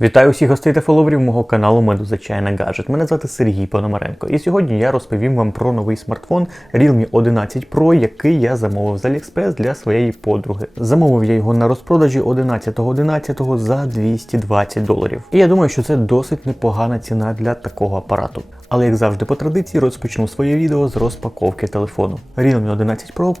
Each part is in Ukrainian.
Вітаю усіх гостей та фоловерів мого каналу Медуза Чайна Гаджет. Мене звати Сергій Пономаренко. І сьогодні я розповім вам про новий смартфон Realme 11 Pro, який я замовив з AliExpress для своєї подруги. Замовив я його на розпродажі 11.11 за 220 доларів. І я думаю, що це досить непогана ціна для такого апарату. Але як завжди по традиції розпочну своє відео з розпаковки телефону. Realme 11 Pro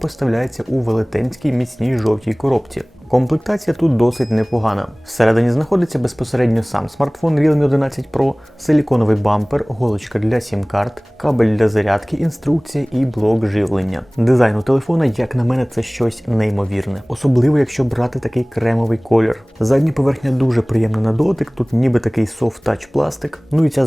поставляється у велетенській міцній жовтій коробці. Комплектація тут досить непогана. Всередині знаходиться безпосередньо сам смартфон Realme 11 Pro, силіконовий бампер, голочка для сім-карт, кабель для зарядки, інструкція і блок живлення. Дизайн у телефона, як на мене, це щось неймовірне, особливо якщо брати такий кремовий колір. Задня поверхня дуже приємна на дотик, тут ніби такий софт-тач пластик. Ну і ця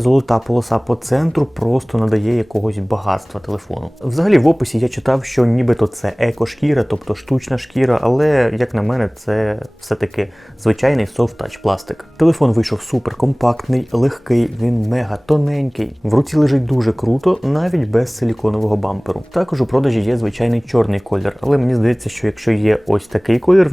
золота полоса по центру просто надає якогось багатства телефону. Взагалі в описі я читав, що нібито це еко-шкіра, тобто штучна шкіра, але як на мене, це все-таки звичайний софт-тач пластик. Телефон вийшов супер компактний, легкий, він мега тоненький. В руці лежить дуже круто, навіть без силіконового бамперу. Також у продажі є звичайний чорний колір, але мені здається, що якщо є ось такий колір в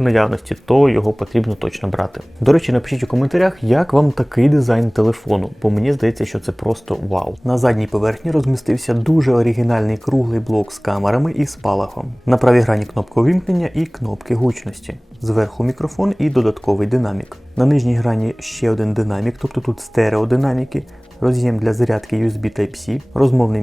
наявності, то його потрібно точно брати. До речі, напишіть у коментарях, як вам такий дизайн телефону, бо мені здається, що це просто вау. На задній поверхні розмістився дуже оригінальний круглий блок з камерами і спалахом. На правій грані кнопка увімкнення і кнопки гучності. Зверху мікрофон і додатковий динамік. На нижній грані ще один динамік, тобто тут стереодинаміки, роз'єм для зарядки USB Type-C, розмовний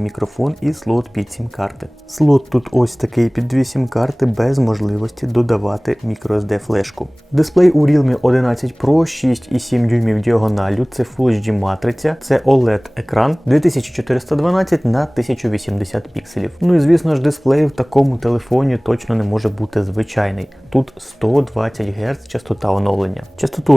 мікрофон і слот під сім-карти. Слот тут ось такий під дві сім-карти без можливості додавати microSD флешку. Дисплей у Realme 11 Pro 6,7 дюймів діагоналю, це Full HD матриця, це OLED екран 2412 на 1080 пікселів. Ну і звісно ж, дисплей в такому телефоні точно не може бути звичайний. Тут 120 Гц частота оновлення. Частоту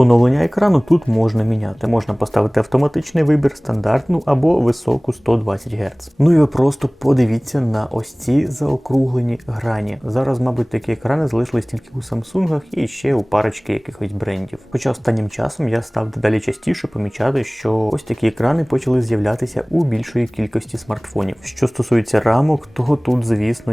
оновлення екрану тут можна міняти. Можна поставити автоматичний вибір, стандартну або високу 120 Гц. Ну і ви просто подивіться на ось ці заокруглені грані. Зараз, мабуть, такі екрани залишились тільки у Samsung і ще у парочки якихось брендів. Хоча останнім часом я став дедалі частіше помічати, що ось такі екрани почали з'являтися у більшої кількості смартфонів. Що стосується рамок, то тут, звісно,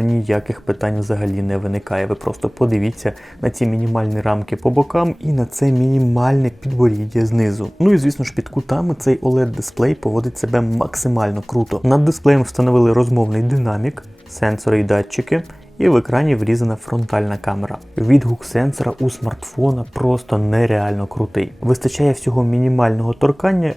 ніяких питань взагалі не виникає. Ви просто подивіться на ці мінімальні рамки по бокам і на це мінімальне підборіддя знизу. Ну і звісно ж під кутами цей OLED дисплей поводить себе максимально круто. Над дисплеєм встановили розмовний динамік, сенсори і датчики. І в екрані врізана фронтальна камера. Відгук сенсора у смартфона просто нереально крутий. Вистачає всього мінімального торкання,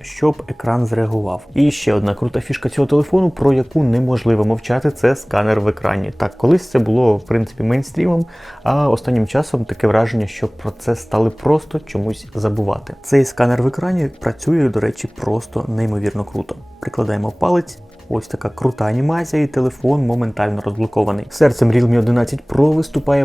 щоб екран зреагував. І ще одна крута фішка цього телефону, про яку неможливо мовчати, це сканер в екрані. Так, колись це було в принципі мейнстрімом, а останнім часом таке враження, що про це стали просто чомусь забувати. Цей сканер в екрані працює, до речі, просто неймовірно круто. Прикладаємо палець. Ось така крута анімація, і телефон моментально розблокований. Серцем Realme 11 Pro виступає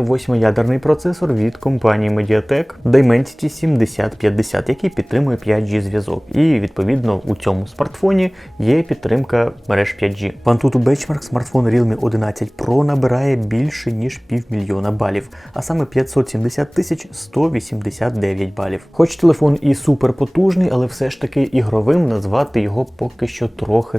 восьмиядерний процесор від компанії Mediatek Dimensity 7050, який підтримує 5G зв'язок. І відповідно у цьому смартфоні є підтримка мереж 5G. В Antutu Benchmark смартфон Realme 11 Pro набирає більше ніж півмільйона балів, а саме 570 тисяч 189 балів. Хоч телефон і супер потужний, але все ж таки ігровим назвати його поки що трохи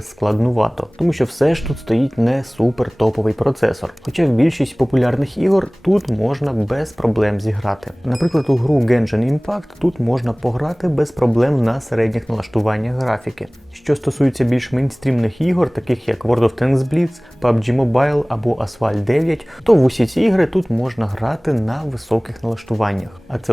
складнувато, тому що все ж тут стоїть не супер топовий процесор. Хоча в більшість популярних ігор тут можна без проблем зіграти. Наприклад, у гру Genshin Impact тут можна пограти без проблем на середніх налаштуваннях графіки. Що стосується більш мейнстрімних ігор, таких як World of Tanks Blitz, PUBG Mobile або Asphalt 9, то в усі ці ігри тут можна грати на високих налаштуваннях. А це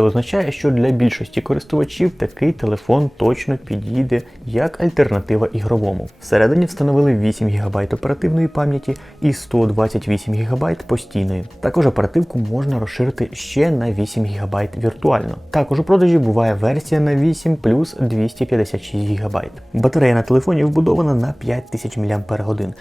означає, що для більшості користувачів такий телефон точно підійде як альтернатива ігровому. Всередині встановили 8 ГБ оперативної пам'яті і 128 ГБ постійної. Також оперативку можна розширити ще на 8 ГБ віртуально. Також у продажі буває версія на 8 плюс 256 ГБ. Батарея на телефоні вбудована на 5000 мАч.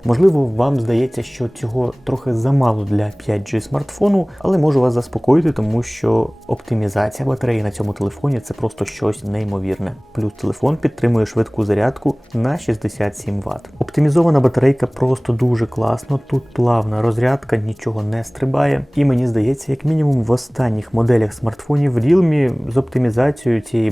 Можливо, вам здається, що цього трохи замало для 5G смартфону, але можу вас заспокоїти, тому що оптимізація батареї на цьому телефоні це просто щось неймовірне. Плюс телефон підтримує швидку зарядку на 67 Вт. Оптимізований Оптимізована батарейка просто дуже класно. Тут плавна розрядка, нічого не стрибає. І мені здається, як мінімум в останніх моделях смартфонів Realme з оптимізацією цієї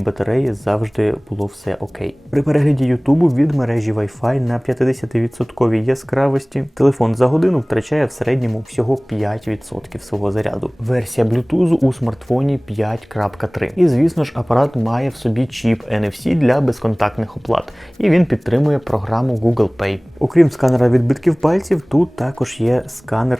батареї завжди було все окей. При перегляді Ютубу від мережі Wi-Fi на 50% яскравості телефон за годину втрачає в середньому всього 5% свого заряду. Версія Bluetooth у смартфоні 5.3. І звісно ж, апарат має в собі чіп NFC для безконтактних оплат, і він підтримує програму Google Pay. Окрім сканера відбитків пальців, тут також є сканер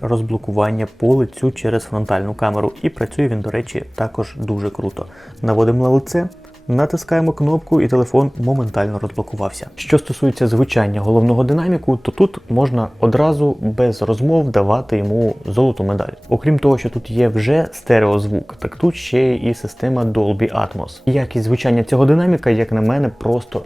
розблокування по лицю через фронтальну камеру. І працює він, до речі, також дуже круто. Наводимо на лице. Натискаємо кнопку і телефон моментально розблокувався. Що стосується звучання головного динаміку, то тут можна одразу без розмов давати йому золоту медаль. Окрім того, що тут є вже стереозвук, так тут ще і система Dolby Atmos. Якість звучання цього динаміка, як на мене, просто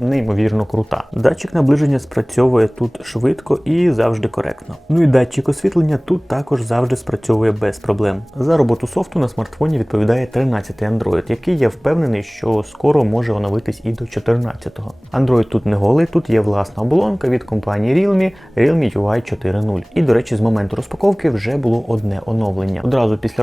неймовірно крута. Датчик наближення спрацьовує тут швидко і завжди коректно. Ну і датчик освітлення тут також завжди спрацьовує без проблем. За роботу софту на смартфоні відповідає 13 Android, який я впевнений, що скоро може оновитись і до 14-го. Android тут не голий, тут є власна оболонка від компанії Realme, Realme UI 4.0. І, до речі, з моменту розпаковки вже було одне оновлення. Одразу після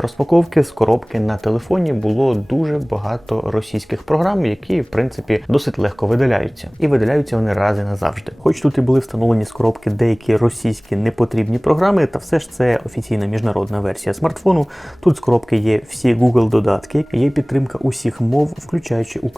розпаковки з коробки на телефоні було дуже багато російських програм, які, в принципі, досить легко видаляються. І видаляються вони раз і назавжди. Хоч тут і були встановлені з коробки деякі російські непотрібні програми, та все ж це офіційна міжнародна версія смартфону. Тут з коробки є всі Google додатки, є підтримка усіх мов, включаючи українську.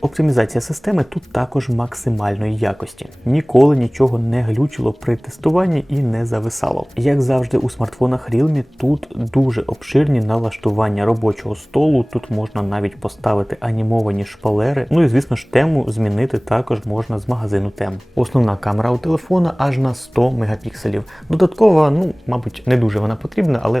Оптимізація системи тут також максимальної якості. Ніколи нічого не глючило при тестуванні і не зависало. Як завжди, у смартфонах Realme тут дуже обширні налаштування робочого столу. Тут можна навіть поставити анімовані шпалери. Ну і звісно ж, тему змінити також можна з магазину тем. Основна камера у телефона аж на 100 мегапікселів. Додаткова, ну мабуть, не дуже вона потрібна, але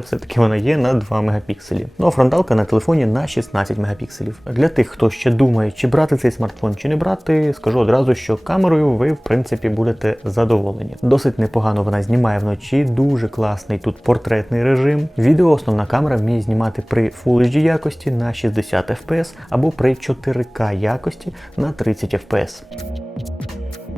все-таки вона є на 2 мегапікселі. Ну а фронталка на телефоні на 16 мегапікселів. Для тих, хто ще думає, чи брати цей смартфон, чи не брати, скажу одразу, що камерою ви в принципі будете задоволені. Досить непогано вона знімає вночі, дуже класний тут портретний режим. Відео основна камера вміє знімати при Full HD якості на 60 FPS або при 4К якості на 30 FPS.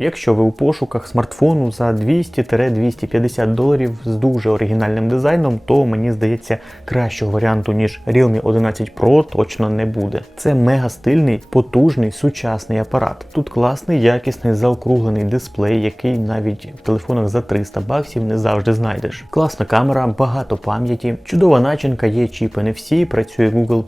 Якщо ви у пошуках смартфону за 200-250 доларів з дуже оригінальним дизайном, то мені здається, кращого варіанту, ніж Realme 11 Pro точно не буде. Це мега стильний, потужний, сучасний апарат. Тут класний, якісний, заокруглений дисплей, який навіть в телефонах за 300 баксів не завжди знайдеш. Класна камера, багато пам'яті, чудова начинка, є чіп NFC, працює Google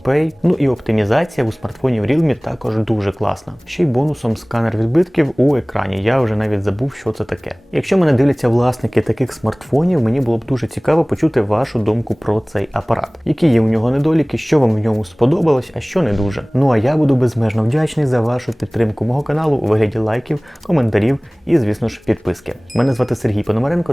Pay. Ну і оптимізація у смартфонів Realme також дуже класна. Ще й бонусом сканер відбитків у екрані. Я вже навіть забув, що це таке. Якщо мене дивляться власники таких смартфонів, мені було б дуже цікаво почути вашу думку про цей апарат. Які є у нього недоліки, що вам в ньому сподобалось, а що не дуже. Ну а я буду безмежно вдячний за вашу підтримку мого каналу у вигляді лайків, коментарів і, звісно ж, підписки. Мене звати Сергій Пономаренко,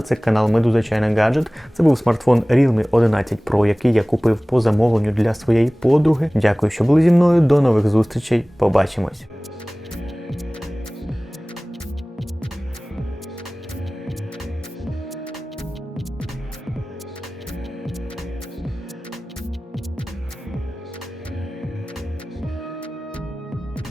це канал Медуза Чайна Гаджет. Це був смартфон Realme 11 Pro, який я купив по замовленню для своєї подруги. Дякую, що були зі мною. До нових зустрічей. Побачимось.